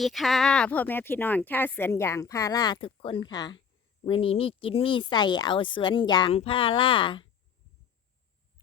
ดีค่ะพ่อแม่พี่น้องชาสวนยางพาราทุกคนค่ะ มือนี้มีกินมีใส่เอาสวนยางพารา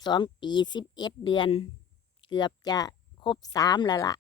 สองปีสิบเอ็ดเดือน เกือบจะครบสามแล้วละ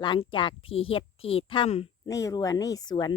หลังจากที่เฮ็ดที่ถ้ำในรัวในสวน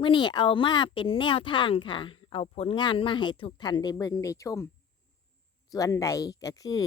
มื่อนี้เอามาเป็นแนวทางค่ะ เอาผลงานมาให้ทุกท่านได้เบิ่งได้ชม ส่วนใดก็คือ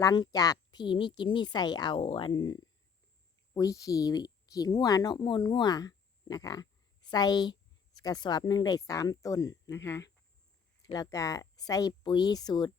หลังจากที่มีกินมีใส่เอาอันปุ๋ยขี่ ขี่งัวเนาะมูลงัวนะคะ ใส่กระสอบหนึ่งได้สามต้นนะคะ แล้วก็ใส่ปุ๋ยสูตร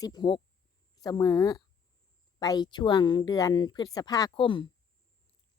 สิบหกเสมอ ไปช่วงเดือนพฤษภาคม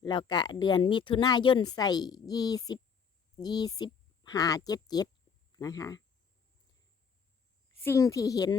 แล้วก็เดือนมิถุนายนใส่ยี่สิบยี่สิบห้าเจ็ดเจ็ดนะคะ สิ่งที่เห็น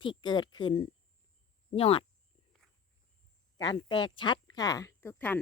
ที่เกิดขึ้นยอด การแตกชัดค่ะ ทุกท่าน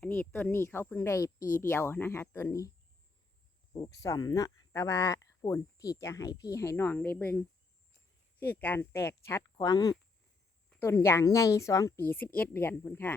อันนี้ต้นนี้เขาเพิ่งได้ปีเดียวนะคะต้นนี้ปลูกส่อมเนาะแต่ว่าฝุ่นที่จะให้พี่ให้น้องได้เบิงคือการแตกชัดของต้นอย่างใหญ่สองปีสิบเอ็ดเดือนคุณค่ะ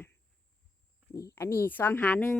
นี่อันนี้ซองหาหนึ่ง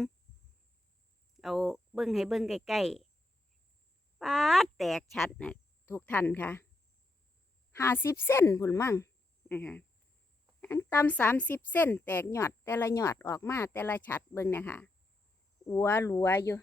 เอาเบิ้งให้เบิ้งใกล้ๆป้าแตกชัดนะทุกท่านค่ะห้าสิบเส้นพุ่นมั่งนะคะ อันตำสามสิบเส้น แตกหยอดแต่ละหยอดออกมา แต่ละฉัดเบิ่งเนี่ยค่ะหัวหลัวอยู่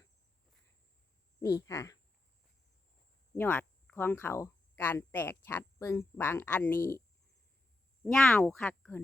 นี่ค่ะหยอดของเขาการแตกชัดเบิ่งบางอันนี้เง่าวคักเกิน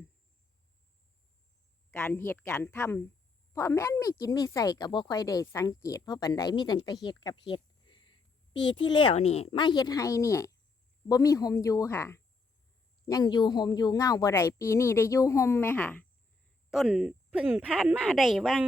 การเหตุการณ์ทำพอแม่นมีกินไมีใส่กับบ่ค่อยได้สังเกตเพราะปันใดมีตั้งแต่เฮ็ดกับเฮ็ด ปีที่แล้วนี่มาเฮ็ดให้เนี่ยบ่มีโฮมอยู่ค่ะ ยังอยู่โฮมอยู่เงาบ่ได้ปีนี้ได้อยู่โฮมไหมค่ะ ต้นพึ่งผ่านมาได้วาง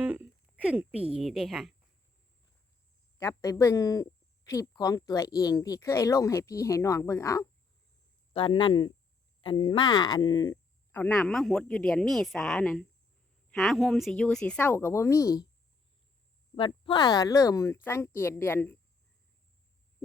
ครึ่งปีนี่เด้ค่ะ กลับไปเบิ่งคลิปของตัวเองที่เคยลงให้พี่ให้น้องเบิ่งเอ้าตอนนั้นอันมาอันเอาน้ำมาหดอยู่เดือนเมษานั่นหาโฮมสิอยู่สิเศร้ากับบ่ามีบัดพ่อเริ่มสังเกตเดือน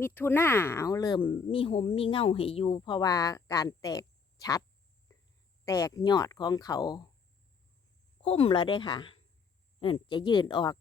มิถุนาเอาเริ่มมีหมมีเงาให้อยู่เพราะว่าการแตก ชัด แตกยอดของเขาคุ้มแล้วได้ค่ะเอิ้นจะยืนออก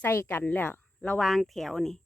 ใส่กันแล้ว ระวางแถวนี่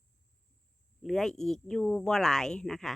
เหลืออีกอยู่บ่หลายนะคะ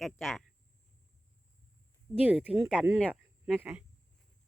ก็จะ ยืดถึงกันแล้วนะคะ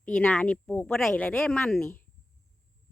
ปีนานี่ปลูกบ่ได้เลยได้มั่นนี่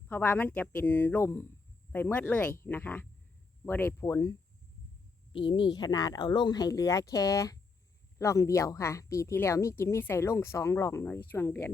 เพราะว่ามันจะเป็นลมไปเมื่อเลยนะคะบ่ได้ผล ปีนี้ขนาดเอาลงให้เหลือแค่ ล่องเดียวค่ะ ปีที่แล้วมีกินมีใส่ล่งสองล่องเนาะช่วงเดือน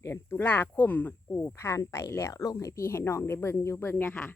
เดือนตุลาคมกูผ่านไปแล้วล่งให้พี่ให้น้องได้เบิ่งอยู่เบิ่งเนี่ยค่ะ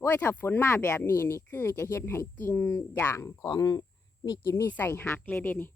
โอ้ยถ้าฝนมาแบบนี้นี่คือจะเห็นให้กิ่งอย่างของมีกินมีใส่หักเลยเด้นี่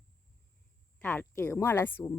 ถ้าเจอมรสุม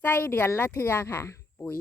ใส่เดือนละเทือค่ะ ปุ๋ย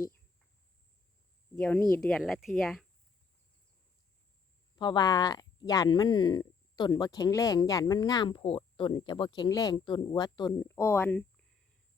เดี๋ยวนี้เดือนละเทือเพราะว่าหยันมันต้นบ่แข็งแรงหยันมันงามโพด ต้นจะบ่แข็งแรงต้นอัวต้นอ่อน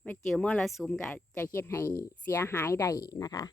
ไม่เจอมรสุมก็จะเฮ็ดให้เสียหายได้นะคะ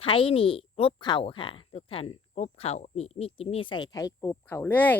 ไทยนี่กรบเข่าค่ะ ทุกท่านกรบเข่านี่มีกินมีใส่ไทยกรบเข่าเลย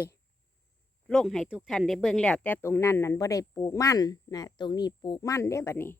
ลงให้ทุกท่านได้เบิ่งแล้ว แต่ตรงนั้นนั้นบ่ได้ปลูกมันนะตรงนี้ปลูกมันเด้บัดนี้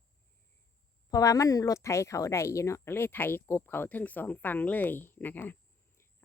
เพราะว่ามันรถไถเขาได้เนาะเลยไถกบเขาทั้งสองฝั่งเลยนะคะ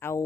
เอา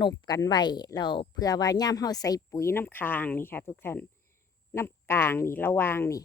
นบกันไว้แล้วเพื่อว่าย่ามเฮาใส่ปุ๋ยน้ำคางนี่ค่ะ ทุกท่านน้ำกลางนี่ระวางนี่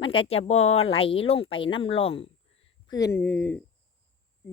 มันก็จะบ่ไหลลงไปน้ำล่อง พื้น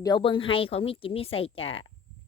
เดี๋ยวเบิงไฮของมีกินมีใส่จะ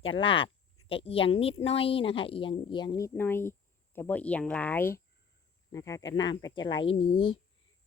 จะลาด จะเอียงนิดน้อยนะคะ เอียงเอียงนิดน้อย จะบ่เอียงหลายนะคะกระน้ำก็จะไหลหนี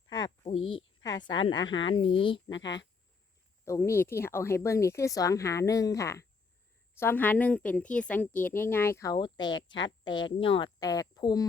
ผ้าปุ๋ยผ้าสารอาหารหนี้นะคะ ตรงนี้ที่เอาให้เบิ้งนี่คือสองหาหนึ่งค่ะ สองหาหนึ่งเป็นที่สังเกตง่าย ๆ เขาแตกชัด แตกยอด แตกพุ่ม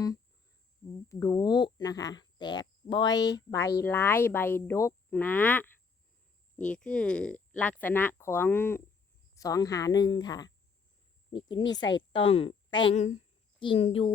ดูนะคะ แตกบ่อย ใบร้าย ใบดกนะนี่คือลักษณะของสองหาหนึ่งค่ะ มีกินมีใส่ต้องแต่งกิ่งอยู่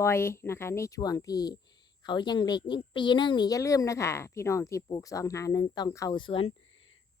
บ่อยๆนะคะ ในช่วงที่เขายังเล็กยังปีนึงนี่อย่าลืมนะคะ พี่น้องที่ปลูกสองหาหนึ่งต้องเข้าสวน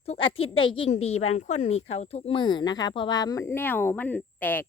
ทุกอาทิตย์ได้ยิ่งดีบางคนนี่เขาทุกมือนะคะ เพราะว่ามันแนวมันแตก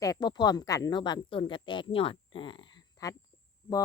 แตกบ่พร้อมกันเนาะบางต้นก็แตกยอดทัดบ่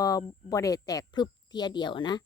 บ่ได้แตกพรึบเทียเดียวนะ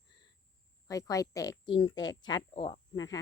ค่อยๆแตกกิ่งแตกชัดออกนะคะ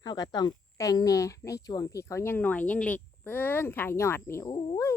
เขาก็ต้องแต่งแน่ในช่วงที่เขายังหน่อยยังเล็กเบิ้งขายยอดนี่อุ้ย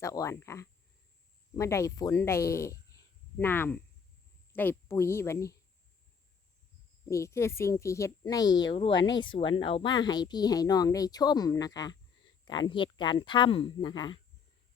สะอ่อนค่ะเมื่อได้ฝนได้น้ำได้ปุ๋ยแบบนี้ นี่คือสิ่งที่เฮ็ดในรั้วในสวนเอามาให้พี่ให้น้องได้ชมนะคะ การเฮ็ดการทำนะคะ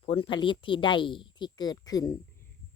ผลผลิตที่ได้ที่เกิดขึ้น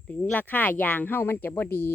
ถึงราคายางเฮ้ามันจะบ่ดี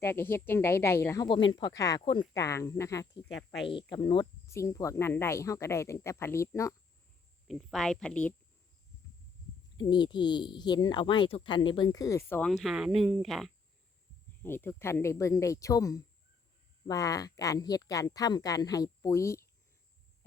แต่ก็เฮ็ดจังใดใดล่ะเฮ้าบ่แม่นพ่อค้าคนกลางนะคะ ที่จะไปกำหนดสิ่งพวกนั้นได้เฮ้าก็ได้ตั้งแต่ผลิตเนาะเป็นฝ่ายผลิตนนี้ที่เห็นเอาไมาให้ทุกท่านได้เบิ่งคือสองหาหนึ่งค่ะ ให้ทุกท่านได้เบิ่งได้ชม ว่าการเฮ็ดการทำการให้ปุ๋ย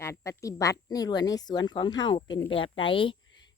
การปฏิบัติในรั้วในสวนของเฮาเป็นแบบใด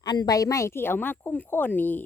อันใบไม้ที่เอามาคุ้มโค่นนี่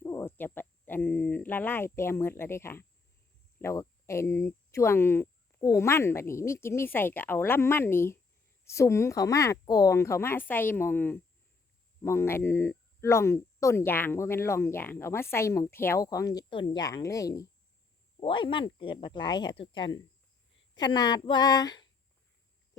โอ้จะปะอันละลายแปรหมดแล้วเด้ค่ะ เราเอ็นช่วงกูมั่นแบบนี้ มีกินมีใส่ก็เอาล่ำมั่นนี่สุมเขามากองเขามาใส่หมองหมองอันล่องต้นยางว่าเป็นล่องยาง เอามาใส่หมองแถวของต้นยางเลยนี่ โอ้ยมันเกิดบักหลายค่ะทุกท่าน ขนาดว่า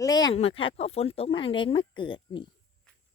แรงมาค่ะเพราะฝนตกมาแรงมาเกิดนี่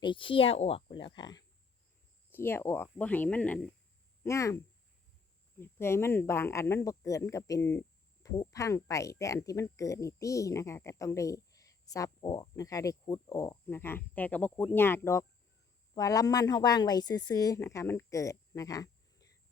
ได้เคลียออกแล้วค่ะ เคลียออกบ่ให้มันนั่นงาม เพื่อให้มันบางอันมันบ่เกิดมันก็เป็นผุพังไป แต่อันที่มันเกิดนี่ตี้นะคะ ก็ต้องได้ซับออกนะคะ ได้ขุดออกนะคะ แต่ก็บ่ขุดยากดอก ว่าลำมันเฮาว่างไว้ซื้อๆนะคะ มันเกิดนะคะ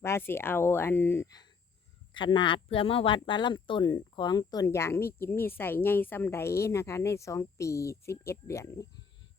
ว่าสิเอาอัน ขนาดเพื่อมาวัดว่าลำต้นของต้นยางมีกินมีใส่ใหญ่ซ้ำใดนะคะ ในสองปีสิบเอ็ดเดือน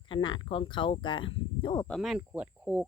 ขนาดของเขากะโอ้ประมาณขวดโคก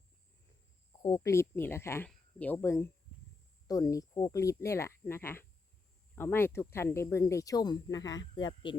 โคกลิตรนี่แหละค่ะ เดี๋ยวเบิงต้นนี่โคกลิตรเลยล่ะนะคะ เอาไม่ทุกท่านได้เบิงได้ชมนะคะ เพื่อเป็น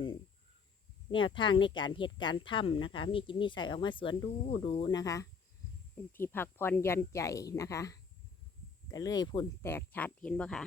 แนวทางในการเหตุการณ์ถ้ำนะคะ มีกินมีใส่ออกมาสวนดูดูนะคะ เป็นที่พักผ่อนยันใจนะคะ ก็เลยพุ่นแตกชัดเห็นปะคะ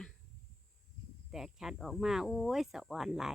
แตกชัดออกมา โอ้ยสะอ่อนไหล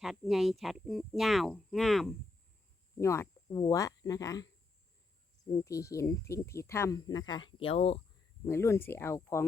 ชัดใหญ่ชัดยาวงาม หยอดหัวนะคะ สิ่งที่เห็นสิ่งที่ทำนะคะ เดี๋ยวเหมือนรุ่นสิเอาของ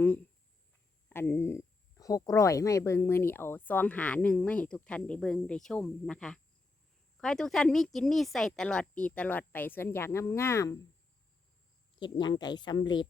อันหกร้อยไม่เบิงมือนี่เอาซองหาหนึ่งไม่ให้ทุกท่านได้เบิงได้ชมนะคะขอให้ทุกท่านมีกินมีใส่ตลอดปีตลอดไปสวนอย่างงามๆเห็ดยังไก่สำเร็จ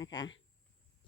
นะคะ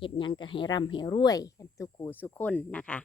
เฮ็ดยังก็ให้ร่ำให้รวยกันทุกขู่สุขคนนะคะ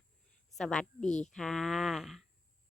สวัสดีค่ะ